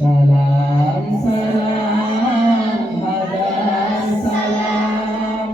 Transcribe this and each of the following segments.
সালাম সালাম হাজার সালাম।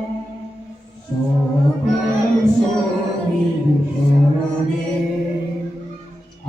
সকল সবি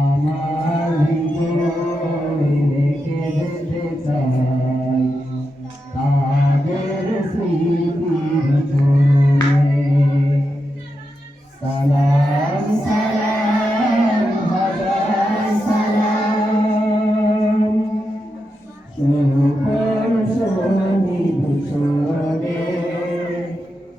আমার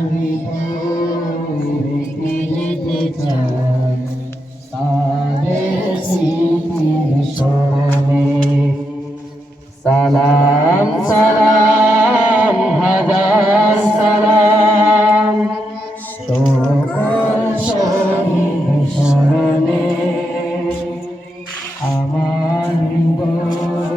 আমি পড়ে যেতে চাই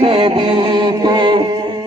বিপদে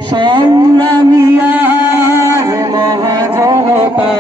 সংগ্রামিয়ার মহাজনতা।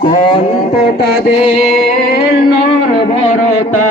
কণ্ঠে তাদের নরভরতা।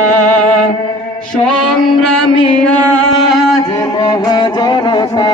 সংগ্রামিয়াজ মহাজনতা।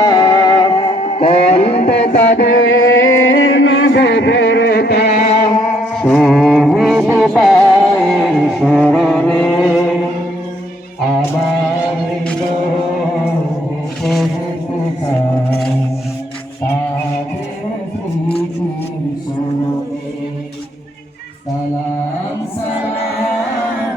কণ্ঠে তাদের নরভরতা।